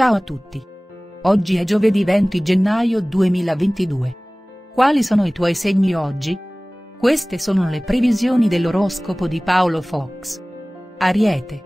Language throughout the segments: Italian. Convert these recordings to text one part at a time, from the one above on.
Ciao a tutti. Oggi è giovedì 20 gennaio 2022. Quali sono i tuoi segni oggi? Queste sono le previsioni dell'oroscopo di Paolo Fox. Ariete.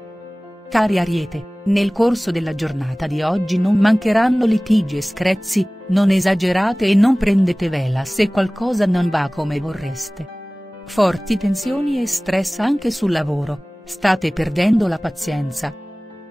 Cari Ariete, nel corso della giornata di oggi non mancheranno litigi e screzi, non esagerate e non prendete vela se qualcosa non va come vorreste. Forti tensioni e stress anche sul lavoro, state perdendo la pazienza,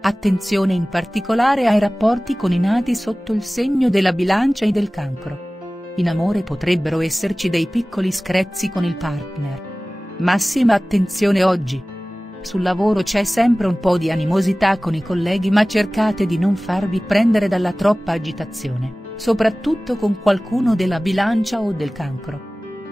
Attenzione in particolare ai rapporti con i nati sotto il segno della bilancia e del cancro. In amore potrebbero esserci dei piccoli screzi con il partner. Massima attenzione oggi. Sul lavoro c'è sempre un po' di animosità con i colleghi ma cercate di non farvi prendere dalla troppa agitazione, soprattutto con qualcuno della bilancia o del cancro.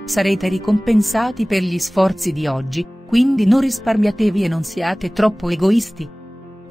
Sarete ricompensati per gli sforzi di oggi, quindi non risparmiatevi e non siate troppo egoisti.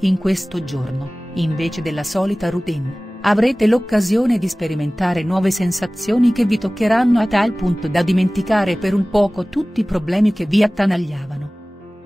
In questo giorno, invece della solita routine, avrete l'occasione di sperimentare nuove sensazioni che vi toccheranno a tal punto da dimenticare per un poco tutti i problemi che vi attanagliavano.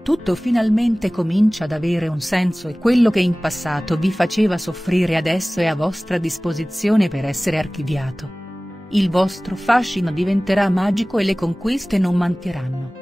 Tutto finalmente comincia ad avere un senso e quello che in passato vi faceva soffrire adesso è a vostra disposizione per essere archiviato. Il vostro fascino diventerà magico e le conquiste non mancheranno.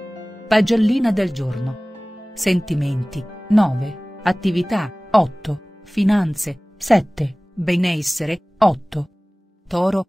Pagellina del giorno. Sentimenti, 9. Attività, 8, Finanze, 7, Benessere, 8. Toro.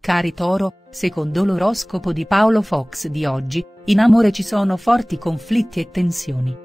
Cari Toro, secondo l'oroscopo di Paolo Fox di oggi, in amore ci sono forti conflitti e tensioni.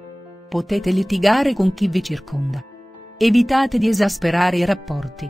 Potete litigare con chi vi circonda. Evitate di esasperare i rapporti.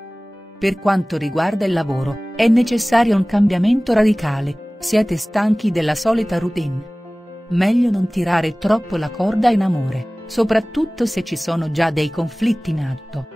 Per quanto riguarda il lavoro, è necessario un cambiamento radicale, siete stanchi della solita routine. Meglio non tirare troppo la corda in amore soprattutto se ci sono già dei conflitti in atto.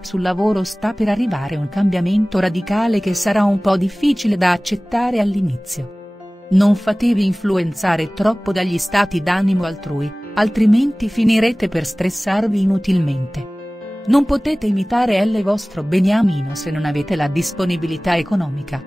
Sul lavoro sta per arrivare un cambiamento radicale che sarà un po' difficile da accettare all'inizio. Non fatevi influenzare troppo dagli stati d'animo altrui, altrimenti finirete per stressarvi inutilmente. Non potete imitare L vostro beniamino se non avete la disponibilità economica.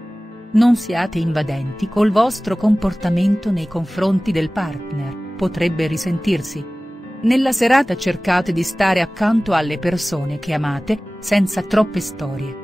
Non siate invadenti col vostro comportamento nei confronti del partner, potrebbe risentirsi. Nella serata cercate di stare accanto alle persone che amate, senza troppe storie.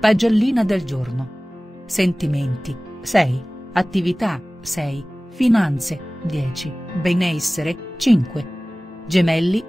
Pagellina del giorno. Sentimenti, 6. Attività, 6. Finanze, 10. Benessere, 5. Gemelli.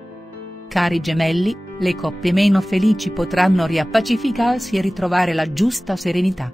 Cari gemelli, le coppie meno felici potranno riappacificarsi e ritrovare la giusta serenità.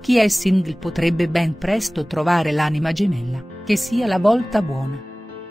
Chi è single potrebbe ben presto trovare l'anima gemella, che sia la volta buona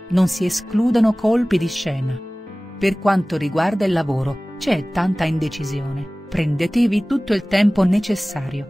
non si escludano colpi di scena. Per quanto riguarda il lavoro, c'è tanta indecisione, prendetevi tutto il tempo necessario.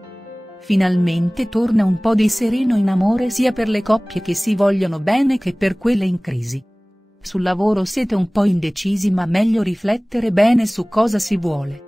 Finalmente torna un po' di sereno in amore sia per le coppie che si vogliono bene che per quelle in crisi. Sul lavoro siete un po' indecisi ma meglio riflettere bene su cosa si vuole.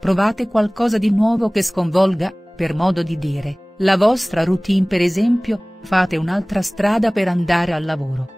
Provate qualcosa di nuovo che sconvolga, per modo di dire, la vostra routine per esempio, fate un'altra strada per andare al lavoro.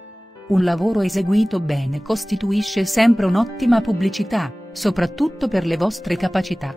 Un lavoro eseguito bene costituisce sempre un'ottima pubblicità, soprattutto per le vostre capacità.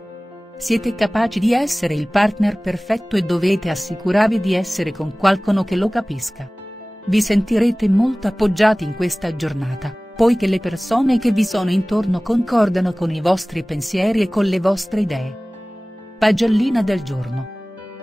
Siete capaci di essere il partner perfetto e dovete assicurarvi di essere con qualcuno che lo capisca. Vi sentirete molto appoggiati in questa giornata, poiché le persone che vi sono intorno concordano con i vostri pensieri e con le vostre idee. Pagellina del giorno.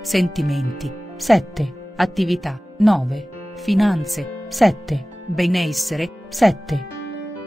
Sentimenti, 7, attività, 9, finanze, 7. Benessere, 7.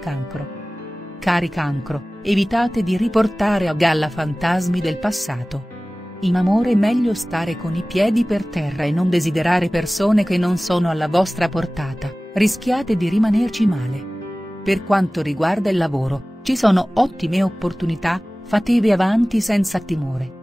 Cancro. Cari cancro, evitate di riportare a galla fantasmi del passato. In amore è meglio stare con i piedi per terra e non desiderare persone che non sono alla vostra portata, rischiate di rimanerci male. Per quanto riguarda il lavoro, ci sono ottime opportunità, fatevi avanti senza timore.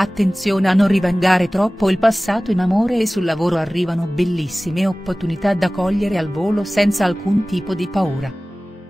Attenzione a non rivangare troppo il passato in amore e sul lavoro arrivano bellissime opportunità da cogliere al volo senza alcun tipo di paura.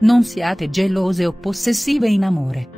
Non siate gelose o possessive in amore.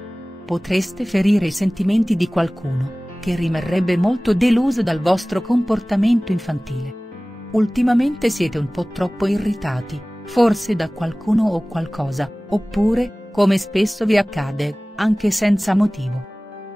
Potreste ferire i sentimenti di qualcuno, che rimarrebbe molto deluso dal vostro comportamento infantile. Ultimamente siete un po' troppo irritati, forse da qualcuno o qualcosa, oppure, come spesso vi accade, anche senza motivo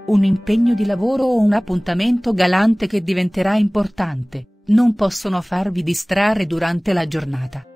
un impegno di lavoro o un appuntamento galante che diventerà importante, non possono farvi distrarre durante la giornata.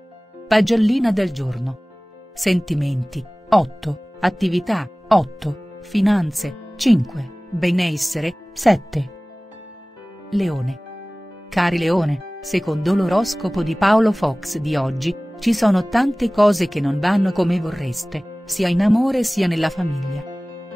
Pagellina del giorno. Sentimenti, 8, attività, 8, finanze, 5, benessere, 7. Leone. Cari Leone, secondo l'oroscopo di Paolo Fox di oggi, ci sono tante cose che non vanno come vorreste, sia in amore sia nella famiglia.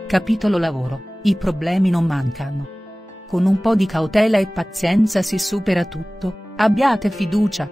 Capitolo lavoro, i problemi non mancano. Con un po' di cautela e pazienza si supera tutto, abbiate fiducia.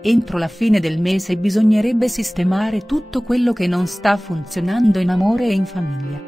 Entro la fine del mese bisognerebbe sistemare tutto quello che non sta funzionando in amore e in famiglia.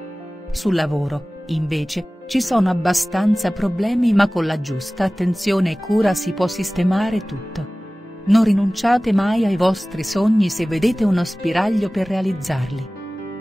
Sul lavoro, invece, ci sono abbastanza problemi ma con la giusta attenzione e cura si può sistemare tutto. Non rinunciate mai ai vostri sogni se vedete uno spiraglio per realizzarli.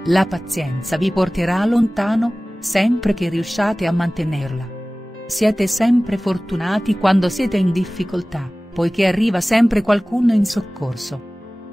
La pazienza vi porterà lontano, sempre che riusciate a mantenerla. Siete sempre fortunati quando siete in difficoltà, poiché arriva sempre qualcuno in soccorso.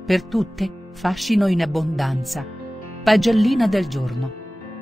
Per tutte, fascino in abbondanza. Pagellina del giorno.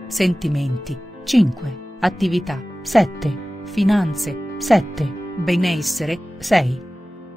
Sentimenti, 5. Attività, 7. Finanze, 7. Benessere, 6.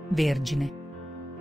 Vergine.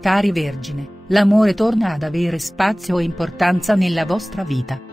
Cari Vergine, l'amore torna ad avere spazio e importanza nella vostra vita.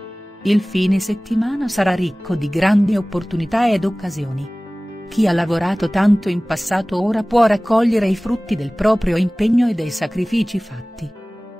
Il fine settimana sarà ricco di grandi opportunità ed occasioni. Chi ha lavorato tanto in passato ora può raccogliere i frutti del proprio impegno e dei sacrifici fatti.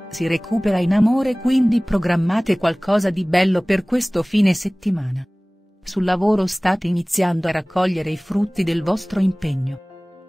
Si recupera in amore quindi programmate qualcosa di bello per questo fine settimana. Sul lavoro state iniziando a raccogliere i frutti del vostro impegno.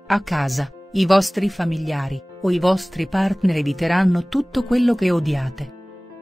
A casa, i vostri familiari, o i vostri partner eviteranno tutto quello che odiate.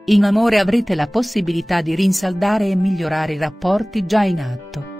In amore avrete la possibilità di rinsaldare e migliorare i rapporti già in atto.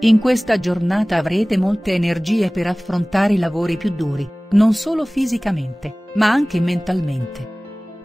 In questa giornata avrete molte energie per affrontare i lavori più duri, non solo fisicamente, ma anche mentalmente.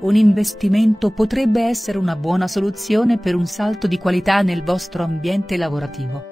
Un investimento potrebbe essere una buona soluzione per un salto di qualità nel vostro ambiente lavorativo.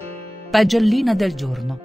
Pagellina del giorno.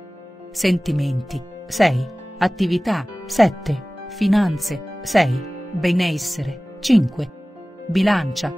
Sentimenti, 6. Attività, 7. Finanze, 6. Benessere, 5. Bilancia.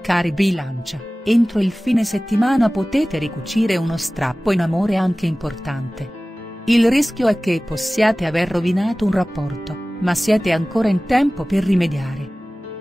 Cari bilancia, entro il fine settimana potete ricucire uno strappo in amore anche importante. Il rischio è che possiate aver rovinato un rapporto, ma siete ancora in tempo per rimediare.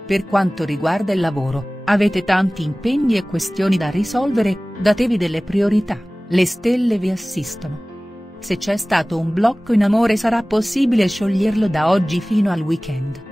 Per quanto riguarda il lavoro, avete tanti impegni e questioni da risolvere, datevi delle priorità, le stelle vi assistono. Se c'è stato un blocco in amore sarà possibile scioglierlo da oggi fino al weekend.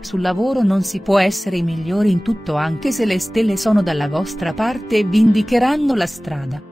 Sul lavoro non si può essere i migliori in tutto anche se le stelle sono dalla vostra parte e vi indicheranno la strada.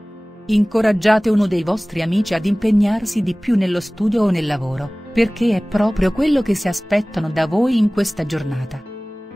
Incoraggiate uno dei vostri amici ad impegnarsi di più nello studio o nel lavoro, perché è proprio quello che si aspettano da voi in questa giornata.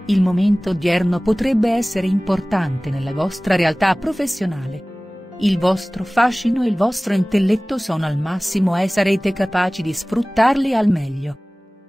Il momento odierno potrebbe essere importante nella vostra realtà professionale. Il vostro fascino e il vostro intelletto sono al massimo e sarete capaci di sfruttarli al meglio.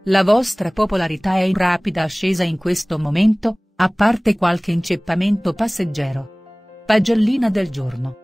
La vostra popolarità è in rapida ascesa in questo momento, a parte qualche inceppamento passeggero. Pagellina del giorno.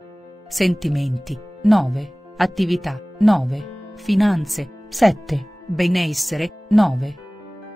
Sentimenti, 9, attività, 9, finanze, 7, benessere, 9.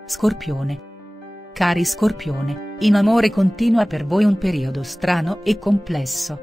Scorpione. Cari Scorpione, in amore continua per voi un periodo strano e complesso.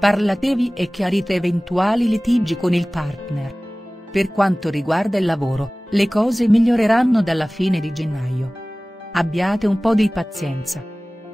Parlatevi e chiarite eventuali litigi con il partner. Per quanto riguarda il lavoro, le cose miglioreranno dalla fine di gennaio. Abbiate un po' di pazienza.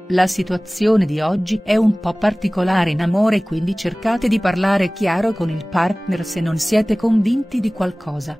La situazione di oggi è un po' particolare in amore quindi cercate di parlare chiaro con il partner se non siete convinti di qualcosa.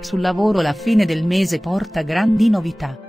Sul lavoro la fine del mese porta grandi novità.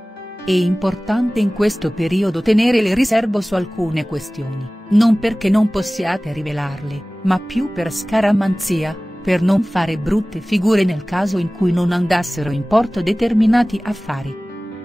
È importante in questo periodo tenere il riservo su alcune questioni, non perché non possiate rivelarle, ma più per scaramanzia, per non fare brutte figure nel caso in cui non andassero in porto determinati affari.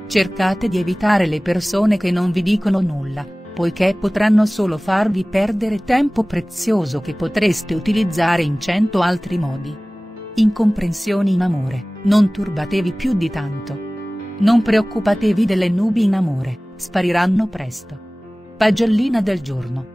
Cercate di evitare le persone che non vi dicono nulla, poiché potranno solo farvi perdere tempo prezioso che potreste utilizzare in cento altri modi. Incomprensioni in amore, non turbatevi più di tanto non preoccupatevi delle nubi in amore, spariranno presto. Pagellina del giorno.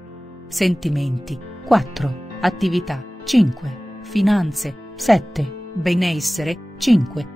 Sentimenti, 4, attività, 5, finanze, 7, benessere, 5.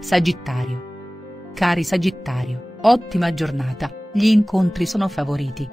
Sagittario. Cari Sagittario, ottima giornata, gli incontri sono favoriti.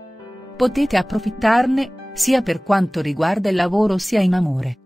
Potete approfittarne, sia per quanto riguarda il lavoro sia in amore.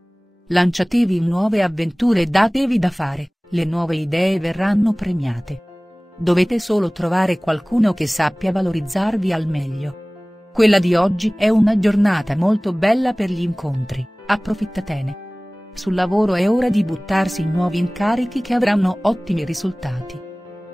Lanciatevi in nuove avventure e datevi da fare le nuove idee verranno premiate. Dovete solo trovare qualcuno che sappia valorizzarvi al meglio. Quella di oggi è una giornata molto bella per gli incontri, Approfittatene. Sul lavoro è ora di buttarsi in nuovi incarichi che avranno ottimi risultati.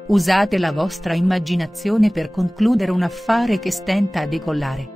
Usate la vostra immaginazione per concludere un affare che stenta a decollare.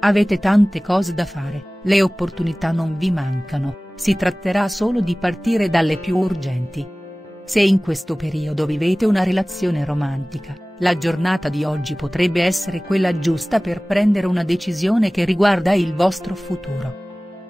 Avete tante cose da fare, le opportunità non vi mancano, si tratterà solo di partire dalle più urgenti. Se in questo periodo vivete una relazione romantica, la giornata di oggi potrebbe essere quella giusta per prendere una decisione che riguarda il vostro futuro.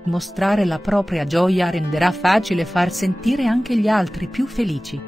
Mostrare la propria gioia renderà facile far sentire anche gli altri più felici.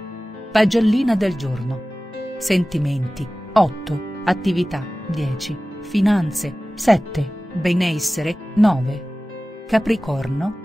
Pagellina del giorno. Sentimenti, 8, attività, 10, finanze, 7, benessere, 9. Capricorno.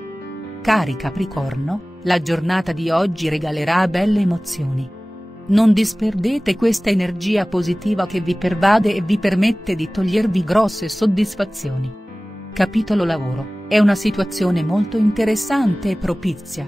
Cari Capricorno, la giornata di oggi regalerà belle emozioni. Non disperdete questa energia positiva che vi pervade e vi permette di togliervi grosse soddisfazioni. Capitolo lavoro. È una situazione molto interessante e propizia.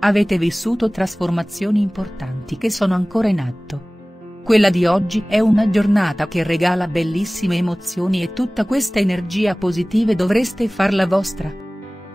Avete vissuto trasformazioni importanti che sono ancora in atto. Quella di oggi è una giornata che regala bellissime emozioni e tutta questa energia positiva dovreste farla vostra.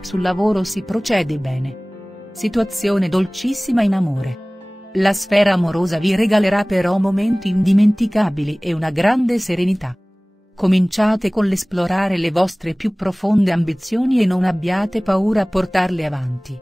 Sul lavoro si procede bene. Situazione dolcissima in amore. La sfera amorosa vi regalerà però momenti indimenticabili e una grande serenità. Cominciate con l'esplorare le vostre più profonde ambizioni e non abbiate paura a portarle avanti.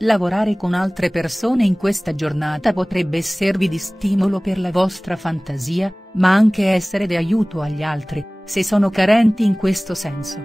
Lavorare con altre persone in questa giornata potrebbe esservi di stimolo per la vostra fantasia, ma anche essere di aiuto agli altri, se sono carenti in questo senso.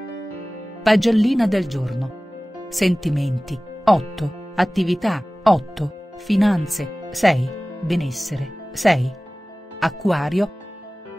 Pagellina del giorno. Sentimenti, 8, attività, 8, finanze, 6, benessere, 6. Acquario.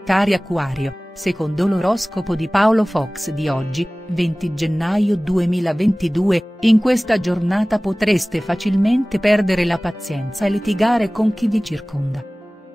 Cari Acquario secondo l'oroscopo di Paolo Fox di oggi, 20 gennaio 2022, in questa giornata potreste facilmente perdere la pazienza e litigare con chi vi circonda.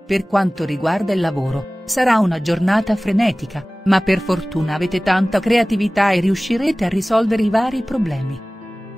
Per quanto riguarda il lavoro, sarà una giornata frenetica, ma per fortuna avete tanta creatività e riuscirete a risolvere i vari problemi.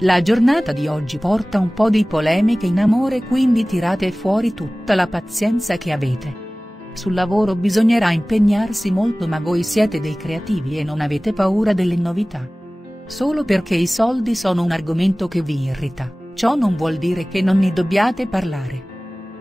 La giornata di oggi porta un po' di polemiche in amore quindi tirate fuori tutta la pazienza che avete. Sul lavoro bisognerà impegnarsi molto ma voi siete dei creativi e non avete paura delle novità. Solo perché i soldi sono un argomento che vi irrita, ciò non vuol dire che non ne dobbiate parlare.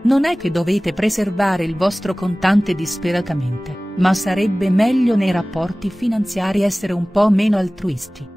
Non è che dovete preservare il vostro contante disperatamente, ma sarebbe meglio nei rapporti finanziari essere un po' meno altruisti.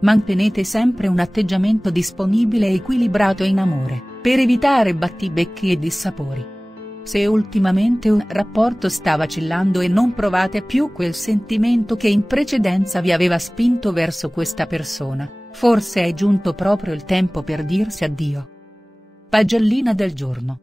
Mantenete sempre un atteggiamento disponibile e equilibrato in amore, per evitare battibecchi e dissapori. Se ultimamente un rapporto sta vacillando e non provate più quel sentimento che in precedenza vi aveva spinto verso questa persona, forse è giunto proprio il tempo per dirsi addio. Pagellina del giorno.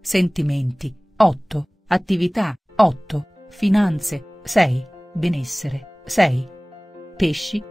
Sentimenti, 8, attività, 8, finanze, 6, benessere, 6. Pesci.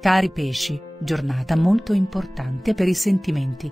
Cari pesci, giornata molto importante per i sentimenti.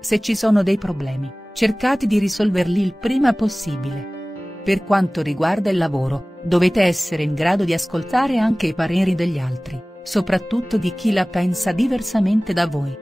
Se ci sono dei problemi, cercate di risolverli il prima possibile. Per quanto riguarda il lavoro, dovete essere in grado di ascoltare anche i pareri degli altri, soprattutto di chi la pensa diversamente da voi.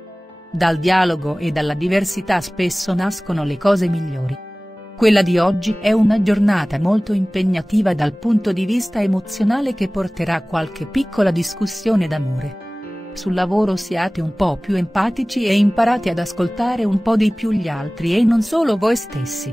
Dal dialogo e dalla diversità spesso nascono le cose migliori. Quella di oggi è una giornata molto impegnativa dal punto di vista emozionale che porterà qualche piccola discussione d'amore sul lavoro siate un po' più empatici e imparate ad ascoltare un po' di più gli altri e non solo voi stessi.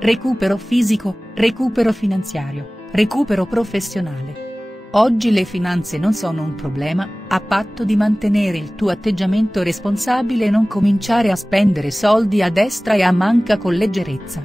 Recupero fisico, recupero finanziario, recupero professionale. Oggi le finanze non sono un problema, a patto di mantenere il tuo atteggiamento responsabile e non cominciare a spendere soldi a destra e a manca con leggerezza.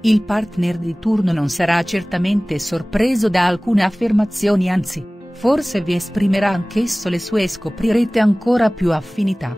Il partner di turno non sarà certamente sorpreso da alcune affermazioni anzi, forse vi esprimerà anch'esso le sue e scoprirete ancora più affinità.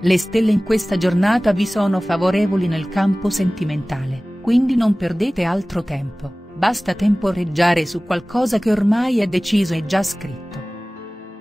Le stelle in questa giornata vi sono favorevoli nel campo sentimentale, quindi non perdete altro tempo, basta temporeggiare su qualcosa che ormai è deciso e già scritto.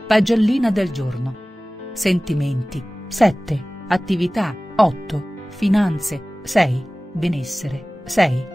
Pagellina del giorno. Sentimenti, 7, attività, 8, finanze, 6, benessere, 6.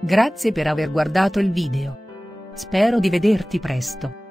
Grazie per aver guardato il video. Spero di vederti presto.